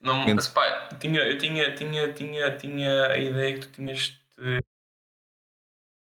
Não, mas, pá, tinha, eu tinha, tinha, tinha, tinha a ideia que tu tinhas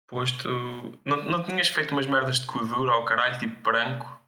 posto. Não, não tinhas feito umas merdas de codura ao caralho, tipo branco?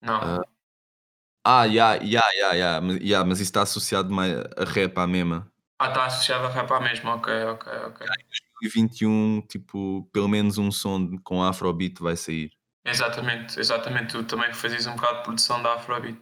Não. Ah. Ah, ya, ya, mas ya, mas isso está associado mais a rap à mesma. Ah, está associado a rap à mesma, ok, ok, ok. 2021, tipo, pelo menos um som com Afrobeat vai sair. Exatamente, exatamente. Tu também fazias um bocado de produção da Afrobeat.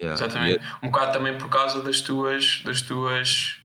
Yeah, Exatamente. Um bocado também por causa das tuas. das tuas.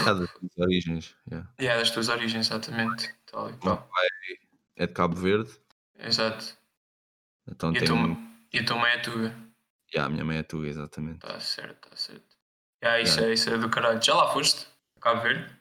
é das suas origens. yeah. Yeah, das tuas origens, exatamente. Tal e qual. é de Cabo Verde, Exato. então E a tem. tua, e a tua mãe é tuga. Yeah, a minha mãe é tua, exatamente. Está certo, está certo. Yeah, isso, Yeah. é, isso é do caralho. Já lá foste? A Cabo Verde?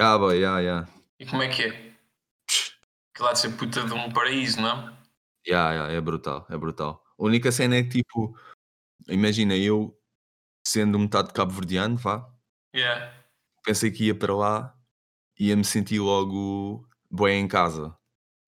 Ya, boy, ya, ya. E como é que é? Que lá de ser puta de um paraíso, não? Ya, ya, é brutal, é brutal. A única cena é que, tipo, imagina, eu sendo metade cabo-verdiano, vá, Yeah. pensei que ia para lá e ia me sentir logo bem em casa.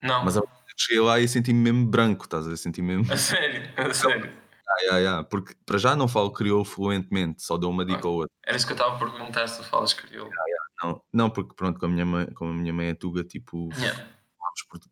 Não. Mas a é cheguei lá e senti-me mesmo branco, estás a ver? Senti mesmo. A sério, a sério. Ya, ya, ya, Porque para já não falo crioulo fluentemente, só dou uma dica ou outra. Era isso que eu estava a perguntar se tu falas crioulo. Não, não porque pronto, com a minha mãe, como a minha mãe é tuga, tipo, Yeah.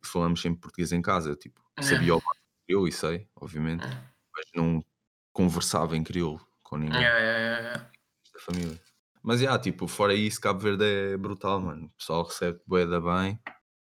falamos, sempre português em casa. Tipo, Yeah. sabia o crioulo e sei, obviamente, Yeah. mas não conversava em crioulo com ninguém Yeah, yeah, yeah, yeah. da família. Mas já, tipo, fora isso, Cabo Verde é brutal, mano. O pessoal recebe boeda bem.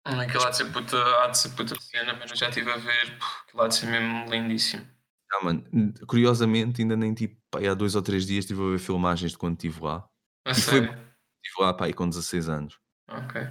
Aquilo há de ser puta, há de ser puta cena, mas eu já estive a ver. puf, Aquilo há de ser mesmo lindíssimo. Ah, mano, curiosamente, ainda nem tipo, há dois ou três dias estive a ver filmagens de quando estive lá. A E foi- sério. Estive lá, pá, aí com 16 anos. Ok.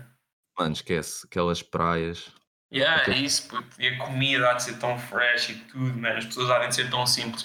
Mano, esquece, aquelas praias. Yeah, Ok. é isso, puto. E a comida há de ser tão fresh e tudo, man. As pessoas há de ser tão simples.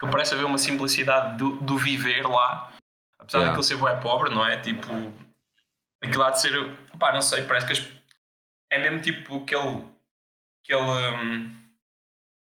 Que parece haver uma simplicidade do, do viver lá. Apesar Yeah. daquilo ser bué pobre, não é? Tipo, aquilo há de ser. Pá, não sei, parece que as- é mesmo tipo aquele. aquele hum,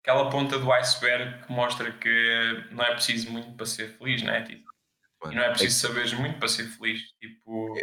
aquela ponta do iceberg que mostra que não é preciso muito para ser feliz, não é? Tipo, e Mano. não é preciso saberes muito para ser feliz. Tipo,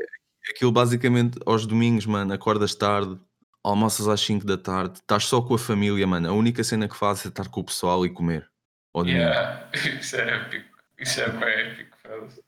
Aquilo basicamente aos domingos, mano, acordas tarde, almoças às 5 da tarde, estás só com a família, mano. A única cena que fazes é estar com o pessoal e comer. Ao yeah, isso é épico. Isso é bem épico, foda-se.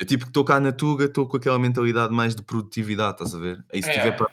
Eu tipo que estou cá na Tuga, estou com aquela mentalidade mais de produtividade, estás a ver? Aí se É. tiver para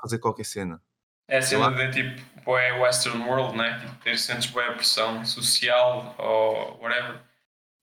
fazer qualquer cena. É a cena de tipo, boé Western World, né? Tipo, ter sentes boé pressão social ou whatever.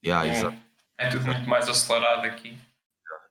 Yeah, Hum, exato. É tudo muito mais acelerado aqui.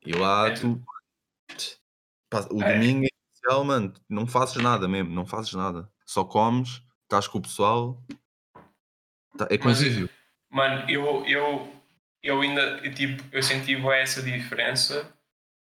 E lá É tu. pá, O É. domingo é especial, mano. Não fazes nada mesmo, não fazes nada. Só comes, estás com o pessoal. tá- É convívio. Mano, eu, eu, eu ainda, eu, tipo, eu senti essa diferença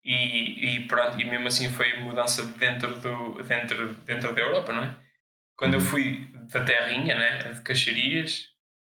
e, e pronto, e mesmo assim foi mudança dentro, do, dentro, dentro da Europa, não é? Quando eu Uhum. fui da terrinha, né, de Caxarias,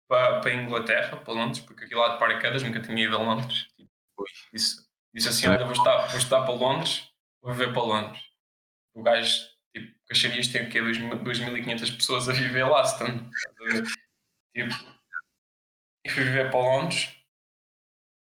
para, para a Inglaterra, para Londres, porque aquilo lá de paraquedas nunca tinha ido a Londres. Tipo, Ui. disse, assim: Olha, vou estudar, vou estudar para Londres, vou viver para Londres. O gajo, tipo, Caxarias tem o quê? 2.500 pessoas a viver lá, ver? Tipo, e fui viver para Londres,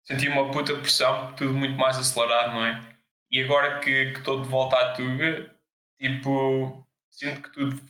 senti uma puta pressão, tudo muito mais acelerado, não é? E agora que que estou de volta à Tuga, tipo, sinto que tudo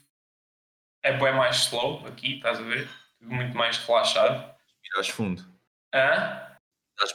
é bem mais slow aqui, estás a ver? Muito mais relaxado. Respirares fundo. Hã?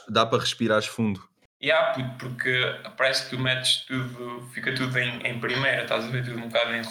Dá para respirares fundo. E há, puto, porque parece que tu metes tudo, fica tudo em, em primeira, estás a ver? Tudo um bocado em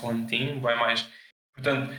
bem mais. Portanto,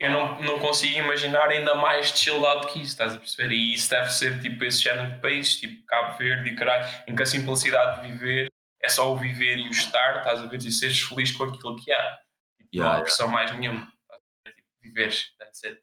eu não, não consigo imaginar ainda mais chill out que isso, estás a perceber? E isso deve ser tipo esse género de países, tipo Cabo Verde e caralho, em que a simplicidade de viver é só o viver e o estar, estás a ver? E seres feliz com aquilo que há. Tipo, não Yeah, há pressão mais nenhuma. estás a ver? Tipo, viveres, that's it.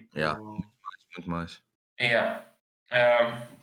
Tipo, Yeah. Muito mais. Yeah. Um,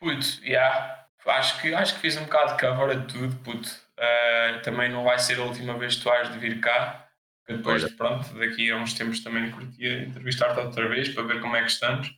puto, yeah. Acho que, acho que fiz um bocado de cover a tudo, puto. Uh, também não vai ser a última vez que tu has de vir cá. Depois, Olha. pronto, daqui a uns tempos também curtia entrevistar-te outra vez para ver como é que estamos.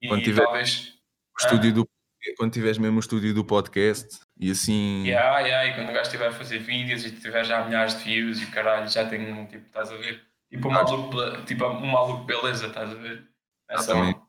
E Quando tiver- talvez. O estúdio do, quando tiveres mesmo o estúdio do podcast, E assim. Yeah, yeah, e quando o gajo estiver a fazer vídeos e tiver já milhares de views e caralho, já um tipo, estás a ver? Tipo um maluco, tipo, um maluco beleza, estás a ver? É só- Exatamente.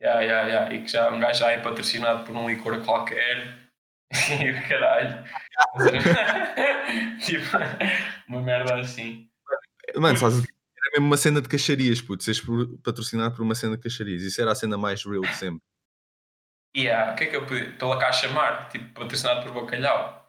Yeah, yeah, yeah. E que já um gajo já é patrocinado por um licor qualquer. E o caralho. tipo, uma merda assim. Mano, sabes, era mesmo uma cena de caixarias, puto. Seres patrocinado por uma cena de caixarias. Isso era a cena mais real de sempre. Yeah, o que é que eu pedi? Pela Caixa Mar, tipo, patrocinado por Bacalhau.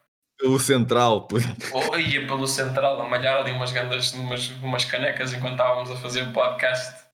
O central. Ou ia pelo Central a malhar ali umas umas, umas canecas enquanto estávamos a fazer o podcast.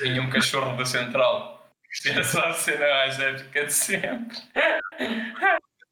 Vinha um cachorro da Central. Isto era só a cena mais épica de sempre.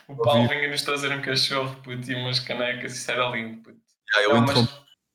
O Paulo vinha-nos trazer um cachorro, puto, e umas canecas, isso era lindo, puto. Ah, eu Não, mas- o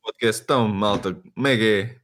podcast. Então, malta, como é que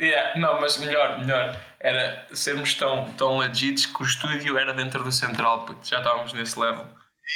é? Yeah, não, mas melhor, melhor. Era sermos tão, tão legits que o estúdio era dentro do Central, puto. Já estávamos nesse level.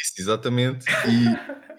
Isso, exatamente. E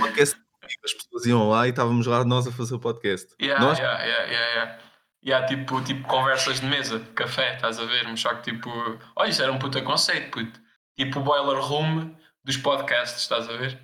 podcast, as pessoas iam lá e estávamos lá nós a fazer o podcast. Yeah, nós, yeah, yeah, yeah, yeah. Yeah, tipo, tipo conversas de mesa, de café, estás a ver? Mas só que tipo, olha, isso era um puta conceito, puto. Tipo o boiler room dos podcasts, estás a ver?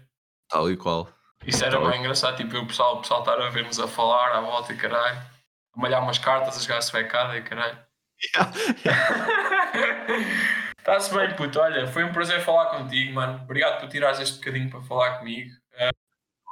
tal e qual. Isso era bem engraçado, tipo, o pessoal, o pessoal estar a ver-nos a falar à volta e caralho, a malhar umas cartas, a jogar suecada e caralho. Está-se bem, puto. Olha, foi um prazer falar contigo, mano. Obrigado por tirares este bocadinho para falar comigo.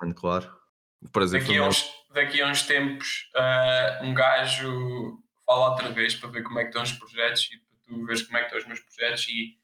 Mano, claro. O prazer Daqui a, uns, daqui a uns tempos, ah, um gajo fala outra vez para ver como é que estão os projetos e para tu veres como é que estão os meus projetos. E se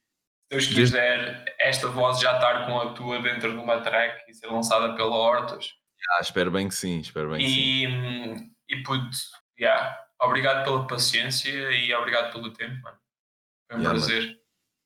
Deus quiser, esta voz já estar com a tua dentro de uma track e ser lançada pela Hortos. Ah, espero bem que sim, espero bem que sim. E, hum, e puto, yeah, obrigado pela paciência e obrigado pelo tempo, mano. Foi um Yeah, prazer.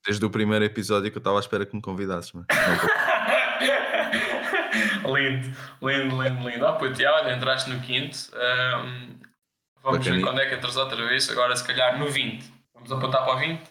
Desde o primeiro episódio que eu estava à espera que me convidasses, mano. Lindo, lindo, lindo, lindo. Ah, puto, olha, entraste no quinto. Ahm, vamos ver quando é que entras outra vez. Agora, se calhar, no 20. Vamos apontar para o 20?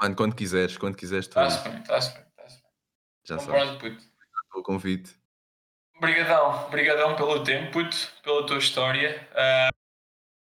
Mano, quando quiseres, quando quiseres, Está-se bem, está-se bem. Está-se bem. já Então, sabes. pronto, puto. O convite. Obrigadão, obrigadão pelo tempo, puto, pela tua história. Ah,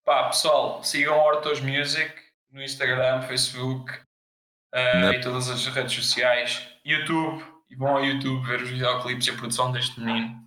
pá, pessoal, sigam Hortos Music no Instagram, Facebook Na- e todas as redes sociais, YouTube, e vão ao YouTube ver os videoclipes e a produção deste menino.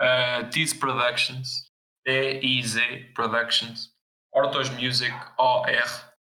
Uh, Tiz Productions, T-I-Z Productions, Hortos Music, O-R-T-U-S-M-U-S-I-C.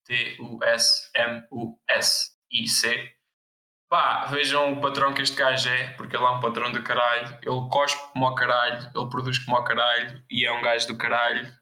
Pá, vejam o patrão que este gajo é, porque ele é um patrão do caralho. Ele cospe como ao caralho, ele produz como ao caralho e é um gajo do caralho.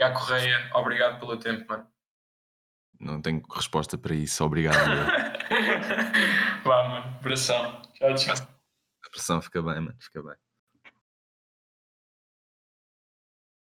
À Correia, obrigado pelo tempo, mano. Não tenho resposta para isso, obrigado. Vá, mano, abração. Tchau, tchau. A pressão fica bem, mano, fica bem.